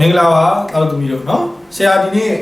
မင်္ဂလာပါတောက်သူမျိုးတို့เนาะဆရာဒီနေ့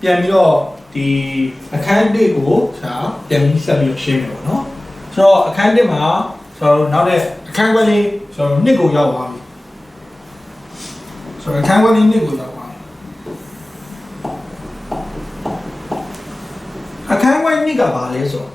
ပြန်ပြီးတော့ဒီအခန်းတစ်ကိုဆရာပြန်ပြီးဆက်ပြီးရှင်းမယ်ပေါ့เนาะဆိုတော့အခန်းတစ်မှာဆိုတော့နောက်တဲ့အခန်းခွဲလေးဆိုတော့နှစ်ကိုရောက်သွားပြီဆိုတော့အခန်းခွဲလေးနှစ်ကိုရောက်သွားပြီအခန်းခွဲနှစ်ကဘာလဲဆိုတော့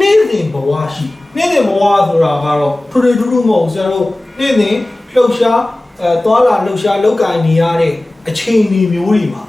နေ့စဉ်ဘဝရှိနေ့စဉ်ဘဝဆိုတာကတော့ထူထူထူးထူးမဟုတ်ဘူးဆရာတို့နေ့စဉ်လှုပ်ရှား အဲသွားလာလှုပ်ရှားလောက်ကင်နေရတဲ့အခြေအနေမျိုးတွေမှာ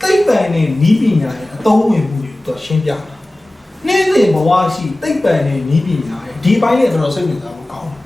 သိပ္ပံနဲ့ဤပညာရဲ့အသုံးဝင်မှုတွေကိုသူကရှင်းပြတာနေ့စဉ်ဘဝရှိသိပ္ပံနဲ့ဤပညာရဲ့ဒီဘိုင်းနဲ့တော်တော်စိတ်ဝင်စားဖို့ကောင်းတယ်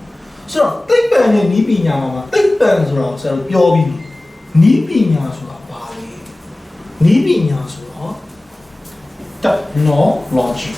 ဆိုတော့သိပ္ပံနဲ့ဤပညာမှာမှာသိပ္ပံဆိုတော့ဆရာတို့ပြောပြီးပြီဤပညာဆိုတာဘာလဲဤပညာဆိုတော့ technology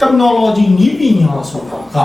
technology နည်းပညာဆိုတာက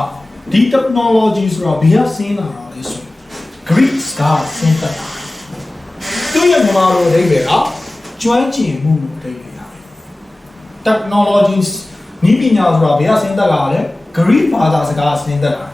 ဒီ technology ဆိုတာဘယ်ကဆင်းလာတာလဲဆိုရင် Greek ကဆင်းသက်တာသူရဲ့မြန်မာလိုအဓိပ္ပာယ်ကကျွမ်းကျင်မှုလို့အဓိပ္ပာယ်ရတယ် technology နည်းပညာဆိုတာဘယ်ကဆင်းသက်လာလဲ Greek ဘာသာစကားဆင်းသက်လာတယ်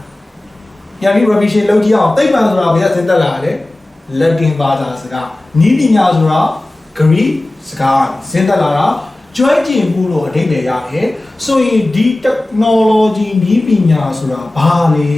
ပြန်ပြီး revision လုပ်ကြည့်အောင်သိပ္ပံဆိုတာဘယ်ကဆင်းသက်လာလဲ Latin ဘာသာစကားနည်းပညာဆိုတာ Greek စကားဆင်းသက်လာတာကျွမ်းကျင်မှုလို့အဓိပ္ပာယ်ရတယ်ဆိုရင်ဒီ technology နည်းပညာဆိုတာဘာလဲ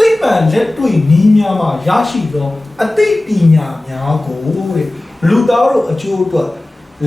သိပ္ပံလက်တွေ့နည်းများမှာရရှိသောအသိပညာများကိုတဲ့လူသားတို့အကျိုးအတွက်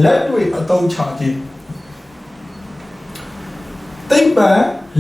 လက်တွေ့အသုံးချခြင်းသိပ္ပံ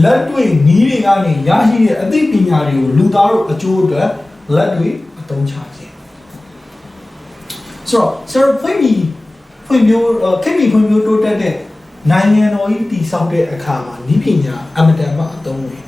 လက်တွေ့နည်းတွေကနေရရှိတဲ့အသိပညာတွေကိုလူသားတို့အကျိုးအတွက်လက်တွေ့အသုံးချခြင်းဆိုတော့ဆရာဖွင့်ပြီးဖွင့်မျိုးခေတ်ပြီးဖွင့်မျိုးတိုးတက်တဲ့နိုင်ငံတော်ကြီးတည်ဆောက်တဲ့အခါမှာဤပညာအမတန်မှအသုံးဝင်တယ်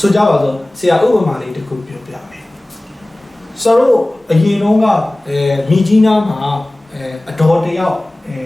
ဆိုကြပါစို့ဆရာဥပမာလေးတစ်ခုပြောပြမယ်ဆရာတို့အရင်တုန်းကအဲမိကြီးနားမှာအဲအတော်တယောက်အဲ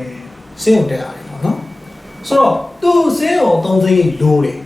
စင်းုံတက်ရတယ်ပေါ့နော်ဆိုတော့သူစင်းုံအသုံးသိလိုတယ်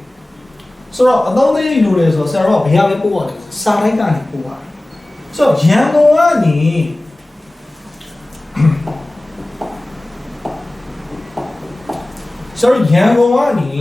ဆိုတော့အသုံးသိလိုတယ်ဆိုတော့ဆရာတို့ကဘယ်ရပဲပို့ရတယ်စာတိုင်းကနေပို့ရတယ်ဆိုတော့ရန်ကုန်ကနေဆိုတော့ရန်ကုန်ကနေ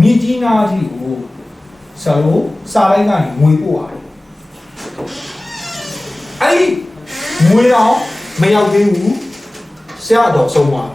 မြစ်ကြီးနားကြီးကို ဆရာတို့စာလိုက်ကနေငွေပို့ရတယ်အဲ့ဒီငွေတော့မရောက်သေးဘူးဆရာတော်ဆုံးသွား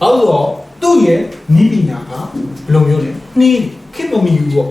ဘာလို့ဆိုတော့သူ့ရဲ့နီးပညာကဘယ်လိုမျိုးလဲနှီးခေတ်မမီဘူးပေါ့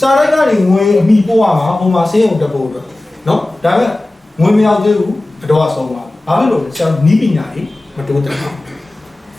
စာလိုက်ကနေငွေအမိပို့ရမှာဟိုမှာဆေးရုံတက်ဖို့အတွက်နော်ဒါပေမဲ့ငွေမရောက်သေးဘူးအတော်ကဆုံးသွားဘာဖြစ်လို့လဲဆရာနီးပညာကြီးမတိုးတက်ဘူး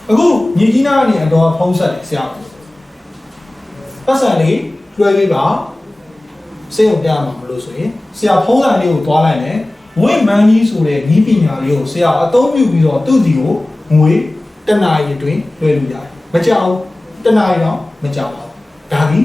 အခုညီကြီးနာကနေအတော်ဖုံးဆက်တယ်ဆရာပတ်စံလေး လွှဲပေးပါစေုံပြမှာမလို့ဆိုရင်ဆရာဖုံးစံလေးကိုသွားလိုက်မယ်ဝိမန်ကြီးဆိုတဲ့ဤပညာလေးကိုဆရာအသုံးပြုပြီးတော့သူ့စီကိုငွေတနာရီအတွင်းလွှဲလို့ရတယ်မကြောက်တနာရီတော့မကြောက်ပါဘူးဒါဒီ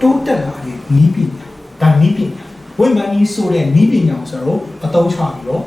တိုးတက်လာတဲ့ဤပညာဒါဤပညာဝိမန်ကြီးဆိုတဲ့ဤပညာကိုဆရာတို့အသုံးချပြီးတော့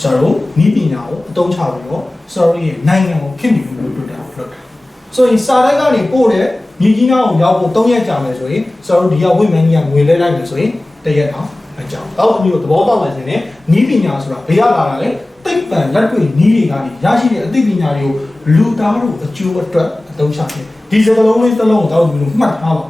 ဆရာတို့ဤပညာကိုအသုံးချပြီးတော့ဆရာတို့ရဲ့နိုင်ငံကိုခင်ဗျူလို့တွေ့တာလုပ်တာဆိုရင်စာတိုက်ကနေပို့တဲ့ မြေကြီးနားကိုရောက်ဖို့၃ရက်ကြာမယ်ဆိုရင်ဆရာတို့ဒီကဝိမန်ကြီးကငွေလဲလိုက်မယ်ဆိုရင်တရက်တော့အကြောင်းတော့အမျိုးသဘောပေါက်မယ်ဆိုရင်နီးပညာဆိုတာဘယ်ရလာတာလဲသိပ္ပံလက်တွေ့နီးတွေကနေရရှိတဲ့အသိပညာတွေကိုလူသားတို့အကျိုးအတွက်အသုံးချတယ်ဒီစကားလုံးလေးတစ်လုံးကိုတော့ဒီလိုမှတ်ထားပါ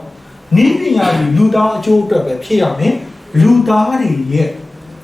နီးပညာတွေလူသားအကျိုးအတွက်ပဲဖြစ်ရမယ်လူသားတွေရဲ့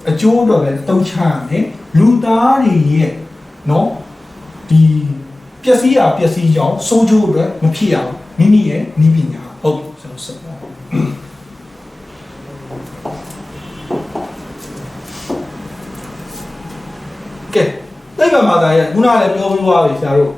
အကျိုးအတွက်ပဲအသုံးချရမယ်လူသားတွေရဲ့နော်ဒီပျက်စီးရပျက်စီးကြောင်းစိုးကျိုးအတွက်မဖြစ်ရအောင် မိမိရဲ့နီးပညာဟုတ်ကျွန်တော်ဆက်ပါကဲသိပ္ပံဘာသာရဲ့ခုနကလည်းပြောပြီးသွားပြီဆရာတို့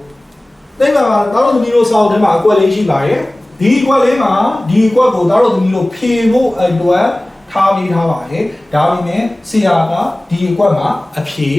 သိပ္ပံဘာသာတော်တို့သမီးတို့စာအုပ်ထဲမှာအကွက်လေးရှိပါတယ်ဒီအကွက်လေးမှာဒီအကွက်ကိုတော်တို့သမီးတို့ဖြေဖို့အတွက်ထားပေးထားပါတယ်ဒါပေမဲ့ဆရာကဒီအကွက်မှာအဖြေ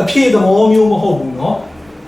အဖြေသဘောမျိုးမဟုတ်ဘူးเนาะ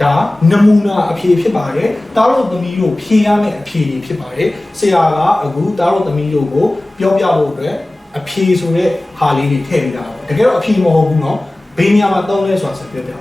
ဒါနမူနာအဖြေဖြစ်ပါတယ်တားတို့သမီးတို့ဖြေရမယ့်အဖြေတွေဖြစ်ပါတယ်ဆရာကအခုတားတို့သမီးတို့ကိုပြောပြဖို့အတွက်အဖြေဆိုတဲ့ဟာလေးတွေထည့်ပေးတာပေါ့တကယ်တော့အဖြေမဟုတ်ဘူးเนาะဘေးနေရာမှာသုံးလဲဆိုတာဆက်ပြောပြ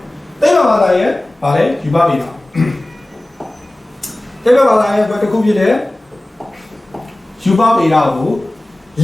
တိတ်ဘာသာရဲ့ဗာလဲယူပါပြီလားတိတ်ဘာသာရဲ့ဘယ်တစ်ခုဖြစ်တဲ့ယူပါပေတာကို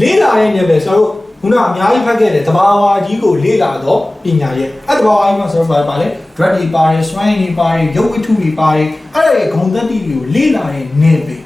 လေးလာတဲ့နေရာပဲဆိုတော့ ခုနအများကြီးဖတ်ခဲ့တဲ့တဘာဝကြီးကိုလေ့လာတော့ပညာရဲ့အဲ့တဘာဝကြီးမှာဆိုတော့ဗာလဲ drug တွေပါတယ် swine တွေပါတယ်ရုပ်ဝတ္ထုတွေပါတယ်အဲ့ဒါရဲ့ဂုဏ်သတ္တိတွေကိုလေ့လာတဲ့နေပဲ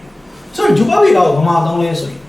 ဆိုတော့ဂျူပါပေတာကိုဘာမှသုံးလဲဆိုရင်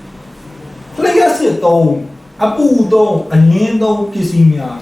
လျှက်စစ်သုံးအပူသုံးအလင်းသုံးပစ္စည်းများ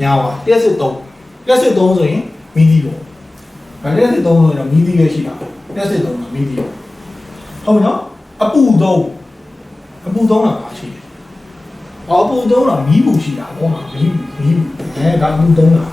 များပါလျှက်စစ်3လျှက်စစ်3ဆိုရင်မီဒီပေါ့ဒါလျှက်စစ်3ဆိုရင်တော့မီဒီပဲရှိတာလျှက်စစ်3ကမီဒီပေါ့ဟုတ်ပြီနော်အပူ3အပူ3တာပါရှိတယ် အော်အပူ3တာမီးပူရှိတာပေါ့မှာမီးမီးအဲဒါအပူ3တာ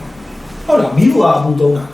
ဟုတ်လားမီးပူကအပူ3တာ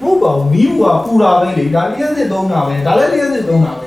မဟုတ်ပါဘူးမီးပူကပူတာပဲလေဒါလျှက်စစ်3တာပဲဒါလည်းလျှက်စစ်3တာပဲ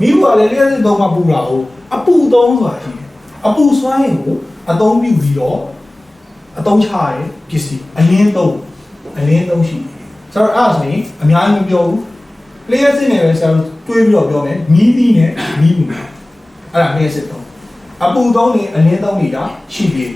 မီးပူကလည်းလျှက်စစ်3မှာပူတာဟုတ်အပူ3ဆိုတာရှိတယ်အပူစွမ်းရင်ကိုအသုံးပြုပြီးတော့အတုံးချရဲပစ္စည်းအလင်းသုံးအလင်းသုံးရှိတယ်ဆိုတော့အဲ့ဒါဆိုရင်အများကြီးမပြောဘူးလျှက်စစ်နေပဲဆရာတို့တွေးပြီးတော့ပြောမယ်မီးပြီးနဲ့မီးဘူးအဲ့ဒါလျှက်စစ်သုံး အပူသုံးနေအလင်းသုံးနေတာရှိပြီ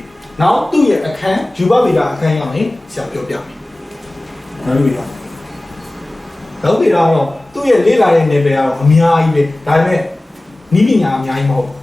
နောက်သူ့ရဲ့အခန်းယူဘဗေဒအခန်းရောက်ရင်ဆရာပြောပြမယ်ဘာလို့လဲတော့ဗေဒကတော့သူ့ရဲ့လေ့လာတဲ့ level ကတော့အများကြီးပဲဒါပေမဲ့နီးပညာအများကြီးမဟုတ်ဘူး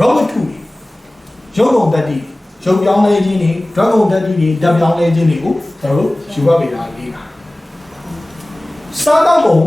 Robert 2ရုပ်ပုံတက်တည်ရုပ်ပြောင်းလဲခြင်းတွေ drug ပုံတက်တည်တွေဓာတ်ပြောင်းလဲခြင်းတွေကိုကျွန်တော်တို့ယူဘဗေဒလေးတာစားတော့ပုံ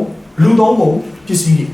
လူသုံးပုံပစ္စည်းတွေ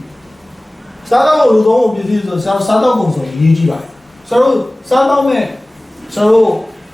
စားတော့လူသုံးပုံပစ္စည်းဆိုစားစားတော့ပုံဆိုရင်ရေးကြည့်ပါကျွန်တော်တို့စားတော့မဲ့ကျွန်တော်တို့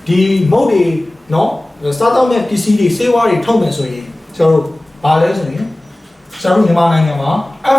ဒီမုတ်တွေနော်စားတော့မဲ့ပစ္စည်းတွေစေဝါတွေထုတ်မယ်ဆိုရင်ကျွန်တော်တို့ဘာလဲဆိုရင်ကျွန်တော်တို့မြန်မာနိုင်ငံမှာ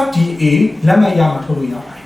FDA လက်မှတ်ရမှာထုတ်လို့ရပါတယ်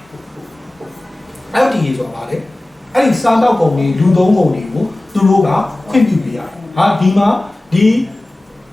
FDA ဆိုတာဘာလဲအဲ့ဒီစားတော့ပုံတွေလူသုံးပုံတွေကိုသူတို့ကခွင့်ပြုပေးရတယ်ဟာဒီမှာဒီ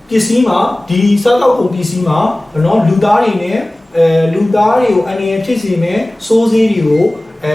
ပစ္စည်းမှာဒီစားတော့ပုံပစ္စည်းမှာနော်လူသားတွေနဲ့ အဲလူသားတွေကိုအနေနဲ့ဖြစ်စေမဲ့စိုးစေးတွေကိုအဲ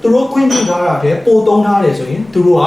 သူတို့ခွင့်ပြုထားတာတဲ့ပို့သုံးထားတယ်ဆိုရင်သူတို့က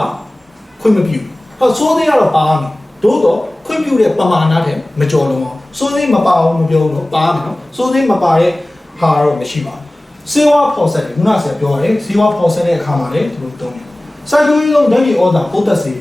ခွင့်မပြုဟောစိုးစေးကတော့ပါမယ်တို့တော့ခွင့်ပြုတဲ့ပမာဏတဲ့မကျော်လုံးအောင်စိုးစေးမပါအောင်မပြောဘူးတော့ပါမယ်နော်စိုးစေးမပါတဲ့ဟာတော့မရှိပါဘူးစေဝါဖော်ဆက်တယ်ခုနကဆရာပြောရတယ်စေဝါဖော်ဆက်တဲ့အခါမှာလည်းသူတို့သုံးတယ်စိုက်ပျိုးရေးသုံးဓာတ်မြေဩဇာပိုးသက်စေ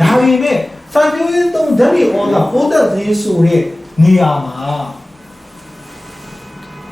ဒါပေမဲ့စိုက်ပျိုးရေးသုံးဓာတ်မြေဩဇာပိုးသက်စေဆိုတဲ့နေရာမှာ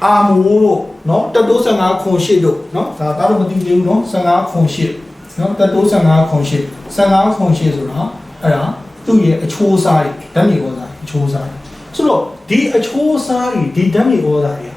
အာမိုးတို့နော်တတိုး15ခွန်8တို့နော်ဒါတားလို့မသိသေးဘူးနော်15ခွန်8နော်တတိုး15ခွန်8 15ခွန်8ဆိုတာအဲ့ဒါသူ့ရဲ့အချိုးစားတွေဓာတ်မြေဩဇာအချိုးစားတွေဆိုတော့ဒီအချိုးစားတွေဒီဓာတ်မြေဩဇာတွေ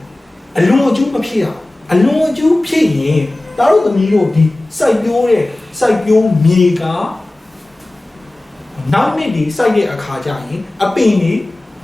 အလွန်အကျူးမဖြစ်အောင်အလွန်အကျူးဖြစ်ရင်တားတို့သမီးတို့ဒီစိုက်ပျိုးတဲ့စိုက်ပျိုးမြေကနောက်နှစ်ဒီစိုက်တဲ့အခါကျရင်အပင်တွေ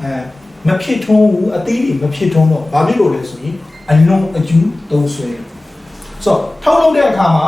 အဲ မဖြစ်ထွန်းဘူးအသီးတွေမဖြစ်ထွန်းတော့ဘာဖြစ်လို့လဲဆိုရင်အလွန်အကျူးသုံးဆွဲတယ်ဆိုတော့ထုတ်လုပ်တဲ့အခါမှာ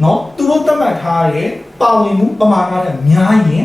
เนาะသူတို့သတ်မှတ်ထားတဲ့ပါဝင်မှုပမာဏနဲ့များရင်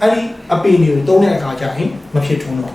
အဲ့ဒီအပင်တွေကိုသုံးတဲ့အခါကျရင်မဖြစ်ထွန်းတော့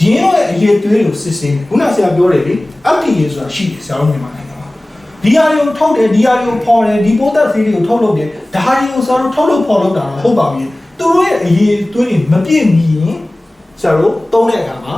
ရင်းရဲ့အရေးသွေးကိုစစ်စင်းခုနဆရာပြောတယ်လေ FDA ဆိုတာရှိတယ်ဆရာတို့မြန်မာနိုင်ငံမှာဒီဟာတွေကိုထုတ်တယ်ဒီဟာတွေကိုဖော်တယ်ဒီပိုးသက်ဆေးတွေကိုထုတ်လုပ်တယ်ဒါဟာတွေကိုဆရာတို့ထုတ်လုပ်ဖော်လုပ်တာတော့ဟုတ်ပါပြီသူတို့ရဲ့အရေးသွေးတွေမပြည့်မီရင် ဆရာတို့သုံးတဲ့အခါမှာ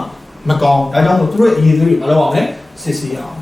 မကောင်းဒါကြောင့်မို့သူတို့ရဲ့အရေးသွေးတွေမလုပ်အောင်လဲစစ်ဆေးအောင်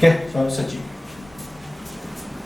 ကဲဆရာတို့ဆက်ကြည့်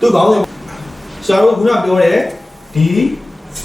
သူကောင်းတယ်ဆရာတို့ခုနပြောတဲ့ဒီ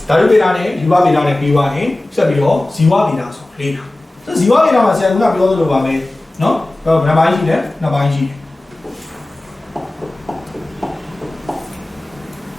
ဓာတုဗေဒနဲ့ယူဝဗေဒနဲ့ပြီးသွားရင်ဆက်ပြီးတော့ဇီဝဗေဒဆိုလေးတာဆိုဇီဝဗေဒမှာဆရာကပြောသလိုပါမယ်နော်တော့ဘယ်နှပိုင်းရှိလဲနှစ်ပိုင်းရှိတယ်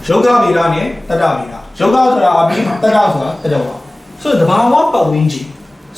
ယောဂဗေဒနဲ့တတ္တဗေဒ ယောဂဆိုတာအပြင်တတ္တဆိုတာတတ္တဝါဆိုတော့တဘာဝပတ်ဝန်းကျင်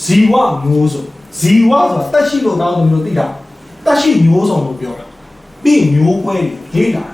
ဇီဝမျိုးစုံဇီဝဆိုတာတက်ရှိလို့တောင်းလို့မျိုးသိတာတက်ရှိမျိုးစုံလို့ပြောတာပြီးမျိုးကွဲတွေလေးတာ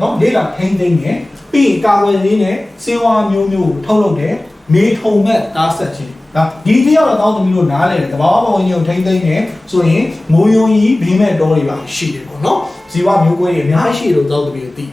နော်လေးတာထိမ့်သိမ့်နေပြီးရင်ကာဝယ်လေးနဲ့စေဝါမျိုးမျိုးကိုထုတ်လုပ်တယ်မေထုံမဲ့တားဆက်ခြင်းဒါဒီတရားတော့တောင်းသမီးတို့နားလဲတယ်တဘာဝပတ်ဝန်းကျင်ကိုထိမ့်သိမ့်နေဆိုရင်မိုးယုံကြီးဘင်းမဲ့တော်တွေပါရှိတယ်ပေါ့နော်ဇီဝမျိုးကွဲတွေအများကြီးရှိလို့တောင်းသမီးတို့သိ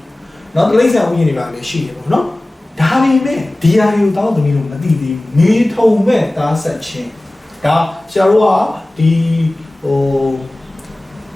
နော်တိရစ္ဆာန်ဥယျာဉ်တွေပါလည်းရှိတယ်ပေါ့နော် ဒါပေမဲ့ဒီအရာကိုတောင်းသမီးတို့မသိသေးဘူးမေထုံမဲ့တားဆက်ခြင်းဒါဆရာတို့ကဒီဟို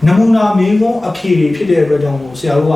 နမူနာမင်းကုန်းအဖြေတွေဖြစ်တဲ့အတွက်ကြောင့်မို့ဆရာတို့က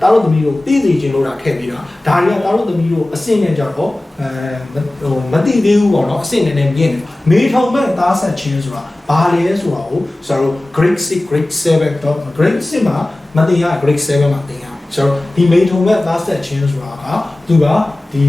တားလို့သမီးတို့သိသိချင်းလို့တာထည့်ပြီးတာဒါတွေကတားလို့သမီးတို့အဆင့်နဲ့ကြတော့အဲဟိုမသိသေးဘူးပေါ့နော်အဆင့်နဲ့နဲ့မြင်တယ်မေထုံမဲ့သားဆက်ချင်းဆိုတာဘာလဲဆိုတာကိုဆရာတို့ grade 6 grade 7တော့ grade 6မှာမသိရ grade 7မှာသင်ရမယ်ဆိုတော့ဒီမေထုံမဲ့သားဆက်ချင်းဆိုတာကသူက ဒီ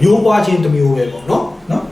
မျိုးပွားခြင်းတစ်မျိုးပဲပေါ့နော်နော်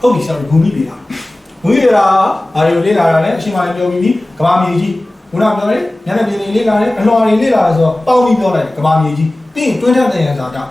ဟုတ်ပြီဆရာတို့ဂုဏ်မိလေလားဝိရတာဘာတွေလေ့လာတာလဲအရှင်မလေးပြောပြီးပြီကဘာမြေကြီးခုနပြောတယ်ညနေပြည်နေလေ့လာတယ်အလွှာတွေလေ့လာတယ်ဆိုတော့ပေါင်းပြီးပြောလိုက်ကဘာမြေကြီးပြီးရင်တွင်းထက်တဲ့ရန်စာတာ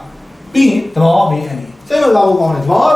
ပြီးရင်သဘောဘေးအနေစိတ်မလာဘူးကောင်းတယ်သဘော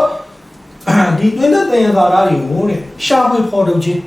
ဒီတွင်းထက်တဲ့ရန်စာတာတွေကိုတဲ့ရှာဖွေဖော်ထုတ်ခြင်း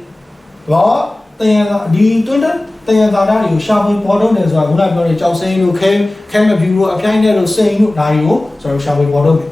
သဘောတဲ့ရန်စာဒီတွင်းထက် တယံသာဓာတွေကိုရှာဖွေပေါ်ထုတ်တယ်ဆိုတာခုနပြောတဲ့ကြောက်စိမ်းတို့ခဲခဲမဖြူတို့အပြိုင်နဲ့တို့စိန်တို့ဒါတွေကိုကျွန်တော်ရှာဖွေပေါ်ထုတ်တယ်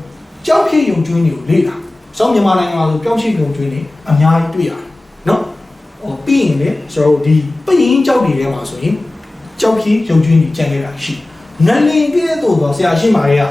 ကြောက်ဖြစ်ယုံကျွင်းတွေကိုလေ့လာစောင်းမြန်မာနိုင်ငံမှာဆိုကြောက်ဖြစ်ယုံကျွင်းတွေအများကြီးတွေ့ရတယ်နော်ဟိုပြီးရင်လေကျွန်တော်တို့ဒီပရင်ကြောက်တွေထဲမှာဆိုရင်ကြောက်ဖြစ်ယုံကျွင်းတွေကြံခဲ့တာရှိနလင်ကဲ့သို့သောဆရာရှင်းမာတွေက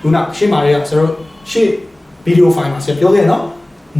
ခုနရှင်းမာတွေကကျွန်တော်ရှေ့ဗီဒီယိုဖိုင်မှာဆရာပြောခဲ့နော်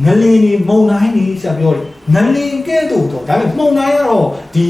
ငလင်နေမုံတိုင်းနေဆက်ပြောတယ်ငလင်ကဲ့သို့တော့ဒါပေမဲ့မုံတိုင်းကတော့ဒီ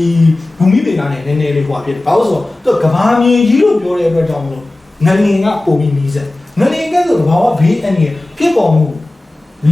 ဘူမိပေနာနဲ့နည်းနည်းလေးဟိုဖြစ်တယ်ဘာလို့ဆိုတော့သူကဘာမြေကြီးလို့ပြောတဲ့အတွက်ကြောင့်မလို့ငလင်ကပုံပြီးနီးစက်ငလင်ကဲ့သို့ဘာဝဘေးအန္တရာယ်ဖြစ်ပေါ်မှု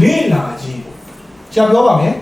လေ့လာခြင်းဆရာပြောပါမယ်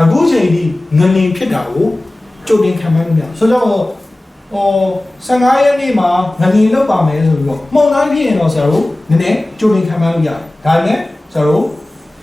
အခုချိန်ဒီငလင်ဖြစ်တာကိုကြိုတင်ခံမှန်းလို့မရဆိုတော့ဟို15ရက်နေ့မှာငလင်လောက်ပါမယ်ဆိုပြီးတော့မုံတိုင်းဖြစ်ရင်တော့ဆရာတို့နည်းနည်းကြိုတင်ခံမှန်းလို့ရတယ်ဒါပေမဲ့ဆရာတို့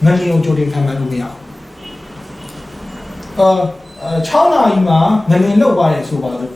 ငလျင်ကိုကြိုတင်ခံမှန်းလို့မရဘူးအာ6နာရီမှာငလျင်လောက်သွားတယ်ဆိုပါစို့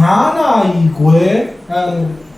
9နာရီခွဲအဲ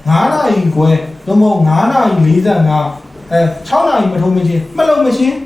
9နာရီခွဲသို့မဟုတ်9နာရီ45အဲ6နာရီမထုံးမချင်းမလုံးမချင်း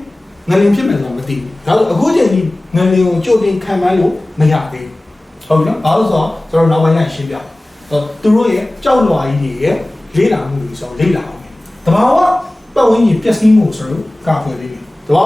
ငလျင်ဖြစ်မယ်ဆိုတာမသိဘူးဒါဆိုအခုချိန်ကြီးငလျင်ကိုကြိုတင်ခံမှန်းလို့မရသေးဘူးဟုတ်ပြီနော်ဘာလို့ဆိုတော့ကျွန်တော်နောက်ပိုင်းကရှင်းပြဟောသူတို့ရဲ့ကြောက်လွာကြီးတွေရဲ့လေးလာမှုတွေဆိုတော့လေးလာအောင်တဘာဝ ပတ်ဝန်းကျင်ပျက်စီးမှုဆိုတော့ကာကွယ်ပေးတယ်။ဒါ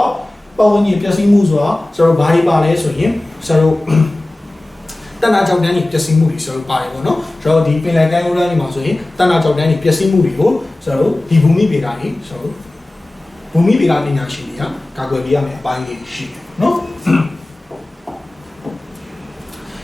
ပတ်ဝန်းကျင်ပျက်စီးမှုဆိုတာဆိုတော့ဘာတွေပါလဲဆိုရင်ဆိုတော့တဏှာကြောင့်တန်းကြီးပျက်စီးမှုတွေဆိုတော့ပါတယ်ပေါ့နော်။ဆိုတော့ဒီပင်လယ်ကမ်းရိုးတန်းတွေမှာဆိုရင်တဏှာကြောင့်တန်းကြီးပျက်စီးမှုတွေကိုဆိုတော့ဒီဘူမိဗေဒတွေဆိုတော့ဘူမိဗေဒပညာရှင်တွေကကာကွယ်ပေးရမယ်အပိုင်းလေးရှိတယ်နော်။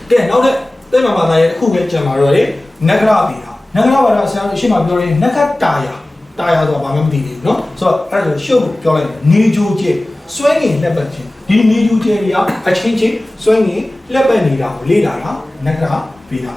ကဲနောက်တဲ့သိမှမှာသားရဲ့အခုပဲကြံပါတော့လေနဂရဗေဒနဂရဗေဒဆရာတို့ရှင်းမှာပြောရင်နဂတာယာ တာယာဆိုတာဘာမှမသိသေးဘူးเนาะဆိုတော့အဲ့ဒါဆိုရှုပ်ပြောလိုက်နေကြိုးကျဲစွဲငင်လက်ပတ်ခြင်းဒီနေကြိုးကျဲတွေကအချင်းချင်းစွဲငင်လက်ပတ်နေတာကိုလေ့လာတာနဂရဗေဒ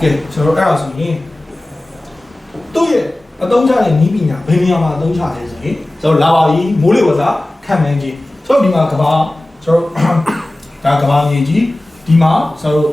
ကဲဆိုတော့အဲ့ဒါဆိုရင်သူ့ရဲ့အသုံးချတဲ့နီးပညာဘယ်နေရာမှာအသုံးချလဲဆိုရင်ဆိုတော့လာပါကြီးမိုးလေဝသခံမှန်းခြင်းဆိုတော့ဒီမှာကဘာဆိုတော့ဒါကဘာမြေကြီးဒီမှာဆိုတော့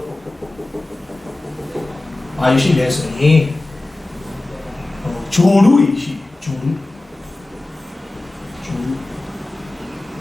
ဘာရှိလဲဆိုရင်ဟို ဂျိုလူတွေရှိဂျိုလူဂျိုလူ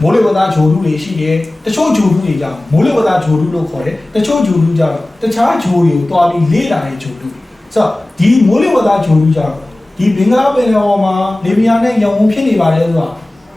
မိုးလေဝသဂျိုလူတွေရှိတယ်တချို့ဂျိုလူတွေကြောင့်မိုးလေဝသဂျိုလူလို့ခေါ်တယ်တချို့ဂျိုလူကြောင့်တခြားဂျိုတွေကိုတွားပြီးလေ့လာတဲ့ဂျိုလူဆိုတော့ဒီမိုးလေဝသဂျိုလူကြောင့်ဒီဘင်္ဂလားပင်လယ်အော်မှာလေဗီယာနဲ့ရောင်ဝန်းဖြစ်နေပါတယ်ဆိုတာ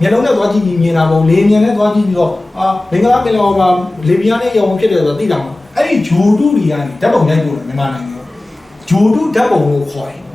မျက်လုံးနဲ့သွားကြည့်ပြီးမြင်တာပေါ့လေမြန်နဲ့သွားကြည့်ပြီးတော့အာဘင်္ဂလားပင်လယ်အော်မှာလေဗီယာနဲ့ရောင်ဝန်းဖြစ်တယ်ဆိုတာသိတာမဟုတ်အဲ့ဒီဂျိုလူတွေကနေဓာတ်ပုံရိုက်ပို့တယ်မြန်မာနိုင်ငံဂျိုလူဓာတ်ပုံကိုခေါ်တယ်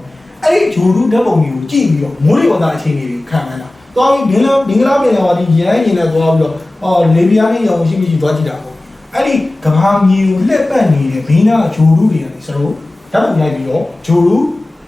အဲ့ဒီဂျိုလူဓာတ်ပုံတွေကိုကြည့်ပြီးတော့မိုးလေဝသအခြေအနေတွေခံမှန်းတာ။သွားပြီးဘင်္ဂလားဘင်္ဂလားပြည်နယ်မှာဒီရန်ရင်နဲ့သွားပြီးတော့အော်လေဗီယာနဲ့ရောင်ရှိမရှိသွားကြည့်တာပေါ့။အဲ့ဒီကဘာမြေကိုလှည့်ပတ်နေတဲ့ဘင်းနာဂျိုလူတွေကနေစတော့ဓာတ်ပုံရိုက်ပြီးတော့ဂျိုလူ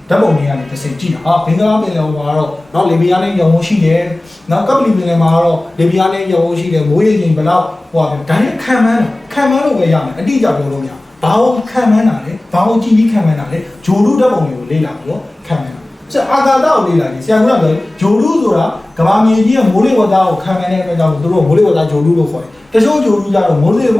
ဓာတ်ပုံတွေကနေတစ်စိမ်ကြည့်တာ။ဟာဘင်္ဂလားပြည်နယ်မှာတော့နောက်လေဗီယာနဲ့ရောင်ရှိတယ်။နောက်ကပလီပြည်နယ်မှာတော့လေဗီယာနဲ့ရောင်ရှိတယ်မိုးရေချိန်ဘယ်လောက်ဟိုဟာဒါနဲ့ခံမှန်းတာခံမှန်းလို့ပဲရမယ်အတိအကျပြောလို့မရဘူး။ဘာလို့ခံမှန်းတာလဲဘာလို့ကြည့်ပြီးခံမှန်းတာလဲဂျိုလူဓာတ်ပုံတွေကိုလေ့လာပြီးတော့ ခံမှန်းတာဆရာအာဂါတကိုလေ့လာတယ်ဆရာကပြောဂျိုလူဆိုတာကဘာမြေကြီးကမိုးလေဝသကိုခံမှန်းတဲ့အတွက်ကြောင့်သူတို့မိုးလေဝသဂျိုလူလို့ခေါ်တယ်တချို့ဂျိုလူကြတော့မိုးလေဝ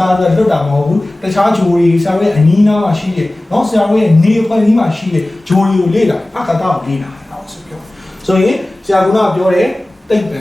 သဆိုလွတ်တာမဟုတ်ဘူးတခြားဂျိုတွေဆရာရဲ့အနီးနားမှာရှိတဲ့နော်ဆရာရဲ့နေဖွဲ့နီးမှာရှိတဲ့ဂျိုတွေကိုလေ့လာအာဂါတကိုလေ့လာတော့ဆိုပြောဆိုရင်ဆရာကပြောတယ်တိတ်ပံ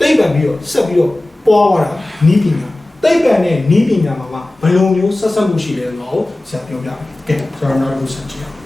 တိတ်ပံပြီးတော့ဆက်ပြီးတော့ပွားသွားတာနီးပညာတိတ်ပံနဲ့နီးပညာမှာဘယ်လိုမျိုးဆက်ဆက်မှုရှိလဲတော့ဆရာပြောပြမယ်ကဲဆိုတော့နောက်တစ်ခုဆက်ကြည့်အောင်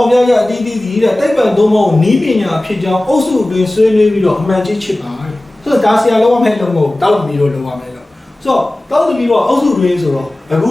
အောက်မှာပေါ်ပြရအတီးတီးတီးတဲ့တိတ်ပံသုံးဖို့နီးပညာဖြစ်ကြောင်းအုပ်စုအတွင်းဆွေးနွေးပြီးတော့အမှန်ကြီးချစ်ပါတဲ့ဆိုတော့ဒါဆရာလုံးဝမဲ့လုံးမဟုတ်တောက်သမီးတို့လုံးဝမဲ့လို့ဆိုတော့တောက်သမီးတို့အုပ်စုတွင်းဆိုတော့အခု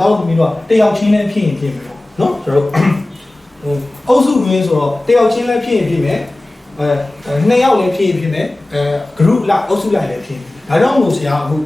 တောက်သမီးတို့တယောက်ချင်းလည်းဖြစ်ရင်ဖြစ်မယ်ပေါ့နော်ကျွန်တော်ဟိုအုပ်စုတွင်းဆိုတော့တယောက်ချင်းလည်းဖြစ်ရင်ဖြစ်မယ်အဲနှစ်ယောက်လည်းဖြစ်ရင်ဖြစ်မယ်အဲ group လိုက်အုပ်စုလိုက်လည်းဖြစ်ဒါကြောင့်မို့ဆရာအခု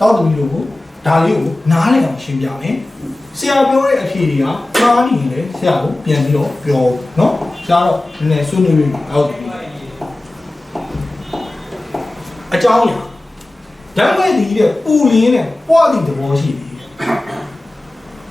တောက်သမီးတို့ကိုဒါလေးကိုနားလည်အောင်ရှင်းပြမယ် ဆရာပြောတဲ့အဖြေတွေကမှားနေရင်လည်းဆရာကိုပြန်ပြီးတော့ပြောနော်ဆရာတော့နည်းနည်းဆွေးနွေးပြီးဟုတ်တယ်အကြောင်းညာဓာတ်ငွေဒီတဲ့ပူလင်းနဲ့ပွားသည့်သဘောရှိတယ်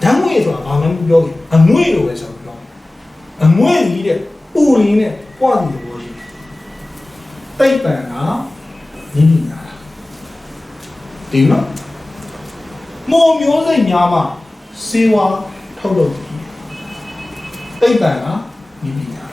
ဓာတ်ငွေဆိုတာဘာမှမပြောဘူးအငွေလိုပဲဆိုတော့အငွေဒီတဲ့ပူလင်းနဲ့ပွားသည့်သဘောရှိတယ်တိတ်ပံကနိမိညာဒီနော်မော်မျိုးစိတ်များမှာ စေဝါထုတ်လုပ်တယ်တိတ်ပံကနိမိညာ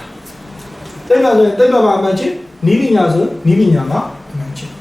တိတ်ပံဆိုရင်တိတ်ပံမှာအမှန်ချင်းနိမိညာဆိုနိမိညာမှာအမှန်ချင်း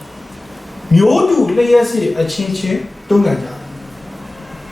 မျိုးတူလျှက်စစ်အချင်းချင်းတွန်းကန်ကြတယ်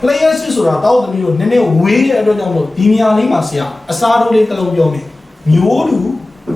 လျှက်စစ်ဆိုတာတောက်သမီးတို့နည်းနည်းဝေးတဲ့အတွက်ကြောင့်မို့ဒီနေရာလေးမှာဆရာအစားတိုးလေးတစ်လုံးပြောမယ်မျိုးတူ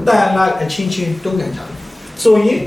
တန်လိုက်အချင်းချင်းတွန်းကန်ကြတယ်ဆိုရင်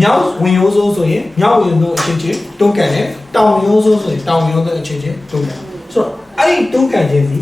မြောက်ဝင်ရိုးစိုးဆိုရင်မြောက်ဝင်ရိုးစိုးအချင်းချင်းတွန်းကန်တယ်တောင်ရိုးစိုးဆိုရင်တောင်ရိုးစိုးအချင်းချင်းတွန်းကန် ဆိုတော့အဲ့ဒီတုံ့ကန်ခြင်းစီ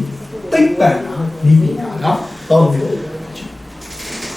သိပ္ပံကနိမိတာကတော့ပြော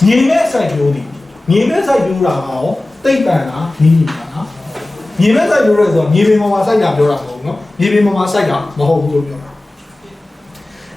ညင်မဲ့ဆိုင်ရိုးသည်ညင်မဲ့ဆိုင်ရိုးတာကရောသိပ္ပံကနိမိတာနော်ညင်မဲ့ဆိုင်ရိုးရဲဆိုတော့ညင်ပင်ပေါ်မှာစိုက်တာပြောတာမဟုတ်ဘူးနော်ညင်ပင်ပေါ်မှာစိုက်တာမဟုတ်ဘူးလို့ပြောတာ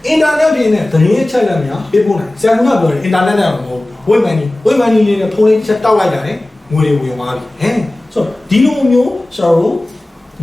အင်တာနက်တွေနဲ့သတင်းအချက်အလက်များပေးပို့နိုင်ဆရာကပြောတယ်အင်တာနက်နဲ့မဟုတ်ဝိမန်ကြီးဝိမန်ကြီးလေးနဲ့ဖုန်းလေးချက်တောက်လိုက်တာ ਨੇ ငွေတွေဝင်သွားပြီဟဲ့ဆိုတော့ဒီလိုမျိုးကျွန်တော်တို့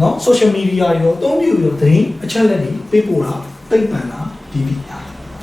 နော် social media တွေရောအသုံးပြုပြီးတော့သတင်းအချက်အလက်တွေပေးပို့တာသိပ္ပံတာဒီပညာ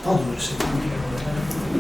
တောက်သမီးတို့ဆရာ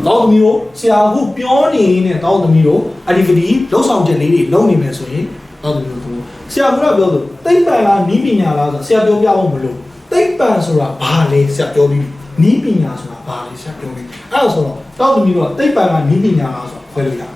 တောက်သမီးတို့ဆရာအခုပြောနေနေတဲ့တောက်သမီးတို့ activity လောက်ဆောင်ချက်လေးတွေလုပ်နေမယ်ဆိုရင်တောက်သမီးတို့ဆရာကပြောလို့သိပ္ပံလားနီးပညာလားဆိုဆရာပြောပြအောင်မလို့သိပ္ပံဆိုတာဘာလဲဆရာပြောပြီးနီးပညာဆိုတာဘာလဲဆရာပြောပြီးအဲ့ဒါဆိုတော့တောက်သမီးတို့သိပ္ပံကနီးပညာလားဆိုတာခွဲလို့ရဟမ်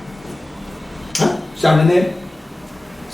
ဆရာလည်းနဲ့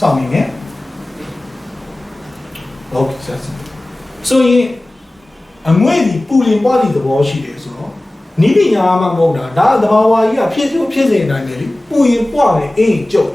စောင့်နေတယ် ဟုတ်ကဲ့ဆရာဆိုရင်အငွေ့ဒီပူလင်ပွားသည့်သဘောရှိတယ်ဆိုတော့နီးပညာမှမဟုတ်တာဒါသဘာဝကြီးကဖြစ်ဖြစ်ဖြစ်စေနိုင်တယ်လေပူရင်ပွားတယ်အင်းကျုပ်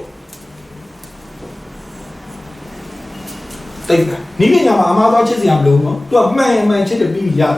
တိတ်ပံနီးပညာမှာအမှားသွားချစ်စရာမလိုဘူးနော်သူကမှန်မှန်ချစ်တယ်ပြီးပြီရတယ်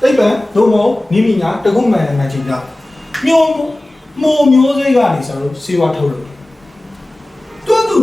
တိတ်ပံဒုံမောနီးပညာတကုမှန်မှန်ချစ်ကြမျိုးမိုးမျိုးစိတ်ကနေဆိုတော့စေဝါထုတ်လို့တွတ်သူ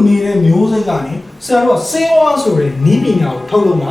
နေတဲ့မျိုးစိတ်ကနေဆရာတို့ကစေဝါဆိုတဲ့နီးပညာကိုထုတ်လို့မှ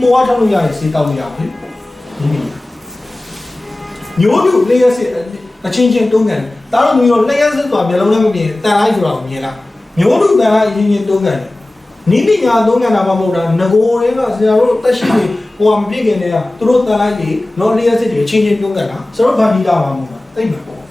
မိုးဝါထုတ်လို့ရရင်စေတောက်လို့ရတယ်နီးပညာမျိုးတူလျှက်စစ်အချင်းချင်းတုံးကန်တားတော့မျိုးလျှက်စစ်ဆိုတာမျိုးလုံးနဲ့မမြင်တန်လိုက်ဆိုတာကိုမြင်လားမျိုးတူတန်လိုက်အချင်းချင်းတုံးကန်တယ်နိပညာသုံးကဏ္ဍမှာမဟုတ်တာငကိုတွေကဆရာတို့တက်ရှိနေဟိုကမပြည့်ခင်တည်းကသူတို့တန်လိုက်ပြီးနော်လျှက်စစ်တွေအချင်းချင်းသုံးကဏ္ဍဆရာတို့ဗန္ဒီတာမှာမဟုတ်တာတိတ်မှာပေါ့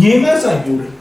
ညင်မဲ့ဆိုင်ပြိုးတယ်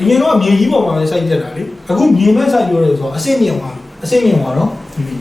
အရင်တော့မြေကြီးပေါ်မှာလည်းစိုက်ကြတာလေအခုညင်မဲ့ဆိုင်ပြိုးတယ်ဆိုတော့အဆင့်မြင့်သွားပြီအဆင့်မြင့်သွားတော့ဒီပြီ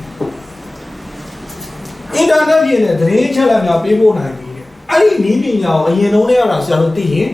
အင်တာနက်ပြည့်တဲ့သတင်းချက်လက်များပေးပို့နိုင်ပြီတဲ့အဲ့ဒီနည်းပညာကိုအရင်ဆုံးတည်းရတာဆရာတို့သိရင်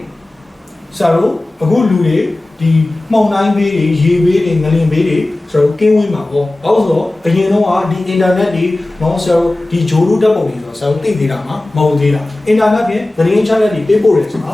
ဆရာတို့အခုလူတွေဒီမှောင်တိုင်းဘေးတွေရေဘေးတွေငလင်ဘေးတွေဆိုတော့ကင်းဝေးမှာပေါ့။ဘာလို့ဆိုတော့အရင်တော့ကဒီအင်တာနက်တွေနော်ဆရာတို့ဒီဂျိုလူဓာတ်ပုံတွေဆိုတော့ဆရာတို့သိသေးတာမှမဟုတ်သေးတာ။အင်တာနက်ပြင်သတင်းချလက်တွေပေးပို့တယ်ဆိုတာ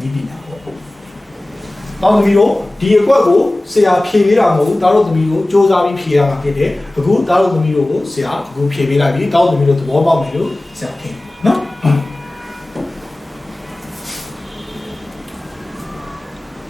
ဒီပညာ ပေါ့။တောင်းသမီးတို့ဒီအကွက်ကိုဆရာဖြေပေးတာမဟုတ်ဘူး။တားတို့သမီးတို့စူးစမ်းပြီးဖြေရမှာဖြစ်တယ်။အခုတားတို့သမီးတို့ကိုဆရာအခုဖြေပေးလိုက်ပြီ။တောင်းသမီးတို့သဘောပေါက်မယ်လို့ဆရာထင်တယ်နော်။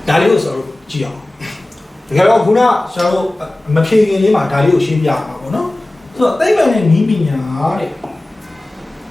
ဒါလေးကိုဆိုတော့ကြည့်အောင်တကယ်တော့ခုနဆရာတို့မဖြေခင်လေးမှာဒါလေးကိုရှင်းပြရမှာပေါ့နော်ဆိုတော့သိပ္ပံနဲ့နီးပညာတဲ့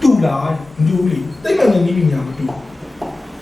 တူလားမတူဘူးလေသိပ္ပံနဲ့နီးပညာမတူဘူး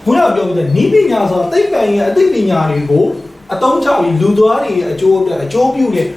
ခုနကပြောပြတဲ့နီးပညာဆိုတာသိပ္ပံရဲ့အသိပညာတွေကိုအသုံးချပြီးလူသားတွေရဲ့အကျိုးအတွက်အကျိုးပြုတဲ့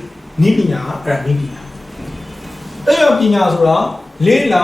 နီးပညာအဲ့ဒါနီးပညာအဲ့ရပညာဆိုတာလေးလာ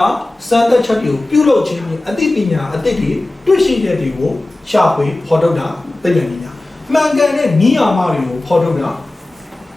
စမ်းသပ်ချက်တွေကိုပြုလုပ်ခြင်းဖြင့်အသိပညာအသိတွေတွေ့ရှိတဲ့တွေကိုရှာဖွေဖော်ထုတ်တာသိပ္ပံပညာမှန်ကန်တဲ့နီးယာမတွေကိုဖော်ထုတ်တာ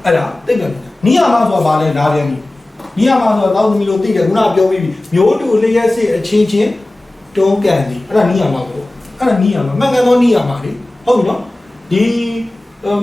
အဲ့ဒါသိတယ်နီးယာမဆိုတာဘာလဲလာပြန်ပြီနီးယာမဆိုတာတောက်သမီးလို့သိတယ်ခုနပြောပြီးပြီမျိုးတူလျက်စစ်အချင်းချင်းတွန်းကန်သည်အဲ့ဒါနီးယာမပေါ့ အဲ့ဒါနီးယာမမှန်ကန်သောနီးယာမလေဟုတ်ပြီနော်ဒီ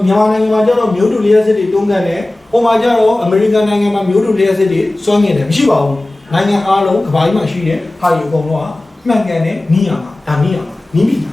မြန်မာနိုင်ငံမှာကျတော့မျိုးတူလျက်စစ်တွေတွန်းကန်တယ်ဟိုမှာကျတော့အမေရိကန်နိုင်ငံမှာမျိုးတူလျက်စစ်တွေစွန့်ငင်တယ်မရှိပါဘူးနိုင်ငံအားလုံးကမ္ဘာကြီးမှာရှိတဲ့ဟာယူအကုန်လုံးကမှန်ကန်တဲ့နီးယာမဒါနီးယာမနီးပညာ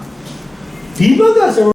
ဒီဘက်ကဆို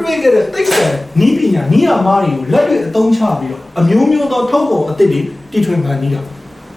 တွေ့ခဲ့တဲ့တိတ်ဆန်နီးပညာနီးယာမားတွေကိုလက်တွေ့အသုံးချပြီးတော့အမျိုးမျိုးသောထုတ်ကုန်အသစ်တွေတီထွင်ဖန်တီးတာ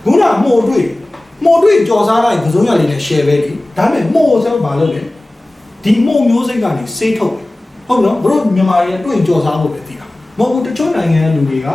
ခုနမှုံတွေ့မှုံတွေ့ကြော်စားလိုက်ပစုံရလေးနဲ့ share ပဲလေဒါပေမဲ့မှုံဆိုဘာလုပ်လဲ ဒီမှုံမျိုးစိတ်ကနေစေးထုတ်တယ်ဟုတ်နော်ဘတို့မြန်မာတွေတွေ့ကြော်စားဖို့ပဲသိတာမဟုတ်ဘူးတချို့နိုင်ငံရဲ့လူတွေက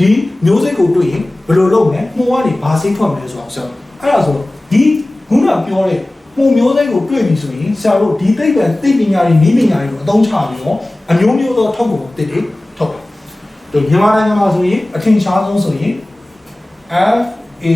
ဒီမျိုးစိတ်ကိုတွေ့ရင်ဘယ်လိုလုပ်မလဲမှုံကနေဘာစေးထွက်မလဲဆိုတော့ဆိုအဲ့ဒါဆိုဒီခုနပြောတဲ့ပုံမျိုးစိတ်ကိုတွေ့ပြီဆိုရင်ဆရာတို့ဒီသိပ္ပံသိပညာတွေနည်းပညာတွေကိုအသုံးချပြီးတော့အမျိုးမျိုးသောထုတ်ကုန်တစ်တွေထုတ်တယ်။တို့မြန်မာနိုင်ငံမှာဆိုရင်အထင်ရှားဆုံးဆိုရင် F A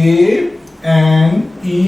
N E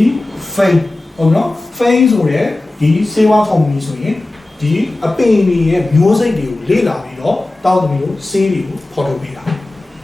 Fame ဟုတ်နော် Fame ဆိုတဲ့ ဒီစေဝါကုမ္ပဏီဆိုရင်ဒီအပင်တွေရဲ့မျိုးစိတ်တွေကိုလေ့လာပြီးတော့တောက်သမီးကိုဆေးတွေကိုဖော်ထုတ်ပေးတာ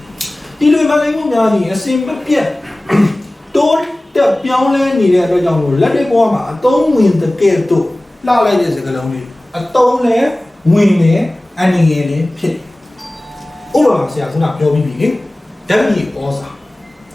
။ဒီလိုမှလည်းများကြီးအစင်မပြတ်တိုးတက်ပြောင်းလဲနေတဲ့အတွက်ကြောင့်မို့လက်တွေ့ဘဝမှာအသုံးဝင်တဲ့ကဲ့သို့လှလိုက်တဲ့စကားလုံးလေးအသုံးလဲဝင်တယ်အနေငယ်လေးဖြစ်တယ်။ဥပမာဆရာခုနပြောပြီးပြီလေဓာတ်မြေဩဇာ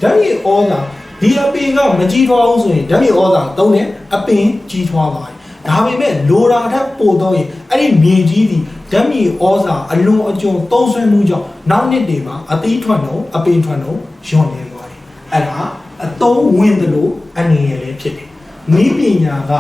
ဓာတ်မြေဩဇာဒီအပင်ကမကြီးထွားအောင်ဆိုရင်ဓာတ်မြေဩဇာသုံးတယ်အပင်ကြီးထွားသွားတယ် ဒါပေမဲ့လိုရာထက်ပိုတော့ရင်အဲ့ဒီမြေကြီးဒီဓာတ်မြေဩဇာအလွန်အကျွံသုံးဆွဲမှုကြောင့်နောက်နှစ်တွေမှာအသီးထွက်တော့အပင်ထွက်တော့ညွန့်နေသွားတယ်အဲ့ဒါအသုံးဝင်တယ်လို့အနေရလည်းဖြစ်တယ်နီးပညာက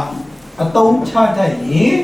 အသုံးချတတ်ရင်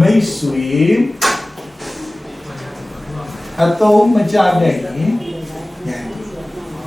မိတ်ဆွေအသုံးမချတတ်ရင်ညံ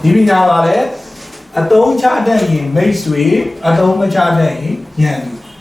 ဒီပညာကလည်း အသုံးချတတ်ရင်မိတ်ဆွေအသုံးမချတတ်ရင်ညံ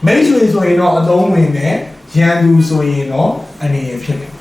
မိတ်ဆွေဆိုရင်တော့အသုံးဝင်တယ်ရန်သူဆိုရင်တော့အနေရဖြစ်တယ်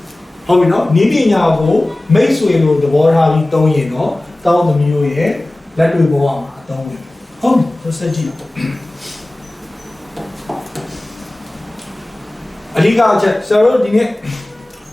ဟုတ်ပြီနော်နီးပညာကိုမိတ်ဆွေလို့သဘောထားပြီးသုံးရင်တော့တောင်းသမီးတို့ရဲ့လက်တွေ့ဘဝမှာအသုံးဝင်ဟုတ်ပြီဆက်ကြည့်အဓိကအချက်ဆရာတို့ဒီနေ့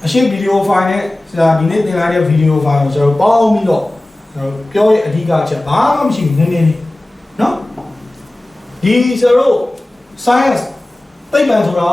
အရှင်းဗီဒီယိုဖိုင်နဲ့ဆရာဒီနေ့သင်လိုက်တဲ့ဗီဒီယိုဖိုင်ကိုဆရာတို့ပေါင်းပြီးတော့ ဆရာတို့ပြောရဲ့အဓိကအချက်ဘာမှမရှိဘူးနည်းနည်းလေးနော်ဒီဆရာတို့ science သိပ္ပံဆိုတာ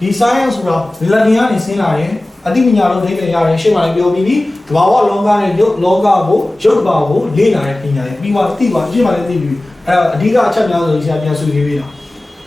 ဒီ science ဆိုတာလက်တင်ကနေဆင်းလာတယ်အသိပညာလုံးသိပ္ပံရတယ်ရှင်းပါလေပြောပြီးပြီတဘာဝလောကနဲ့ရုပ်လောကကိုရုပ်တဘာကိုလေ့လာတဲ့ပညာရဲ့ပြီးသွားသိပါရှင်းပါလေသိပြီအဲ့တော့အဓိကအချက်များဆိုဆရာပြန်ဆွေးနွေးပေးတာ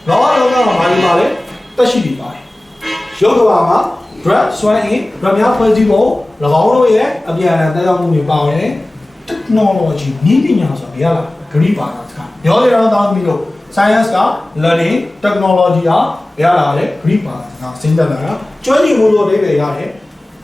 တဘာဝလောကမှာဘာတွေပါလဲတက်ရှိပြီပါတယ်ရုပ်ကဘာမှာ drug စွမ်းအင် drug များဖွဲ့စည်းပုံ၎င်းတို့ရဲ့အပြန်အလှန်တက်ရောက်မှုတွေပါဝင်တယ် technology နည်းပညာဆိုတာဘယ်ရလားဂရိပါတာစကားပြောရတော့တောင်းပြီးတော့ science က learning technology ကဘယ်ရလားလဲဂရိပါတာစကားစဉ်းစားလာတာကျွမ်းကျင်မှုလို့အဓိပ္ပာယ်ရတယ်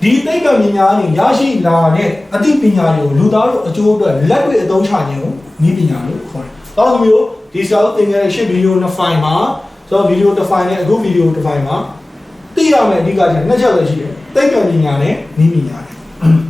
ဒီသိပ္ပံပညာနဲ့ရရှိလာတဲ့အသိပညာတွေကိုလူသားတို့အကျိုးအတွက်လက်တွေ့အသုံးချခြင်းကိုနည်းပညာလို့ခေါ်တယ်။တောင်းမျိုးဒီစာအုပ်သင်ခဲ့တဲ့ရှစ်ဗီဒီယိုနှစ်ဖိုင်မှာဆိုတော့ဗီဒီယိုတစ်ဖိုင်နဲ့အခုဗီဒီယိုတစ်ဖိုင်မှာသိရမယ့်အဓိကချက်နှစ်ချက်ပဲရှိတယ်။သိပ္ပံပညာနဲ့နည်းပညာနဲ့